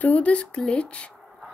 do this glitch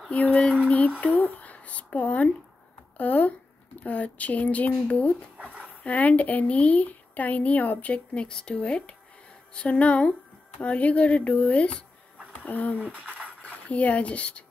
you will need to spawn a, a changing booth and any tiny object next to it. So now all you gotta do is um, yeah just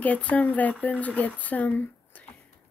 get some weapons get some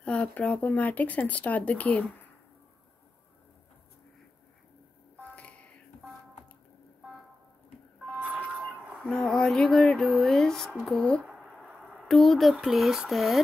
uh, Prop-O-Matics and start the game now all you gotta do is go to the place there.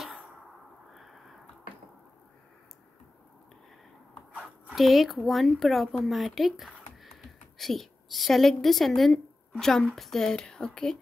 Take one Prop-O-Matic. See select this and then jump there okay?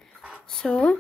So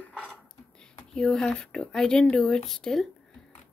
you have to I didn't do it still.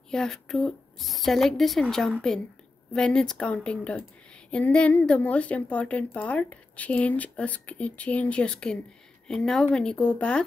You have to select this and jump in when it's counting down. And then the most important part change a change your skin and now when you go back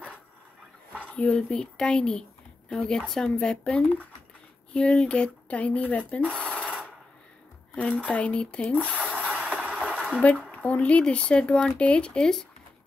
you'll be tiny. Now get some weapon. You'll get tiny weapons and tiny things. But only disadvantage is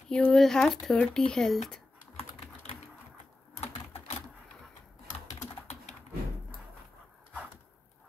you will have 30 health.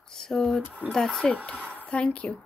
So that's it. Thank you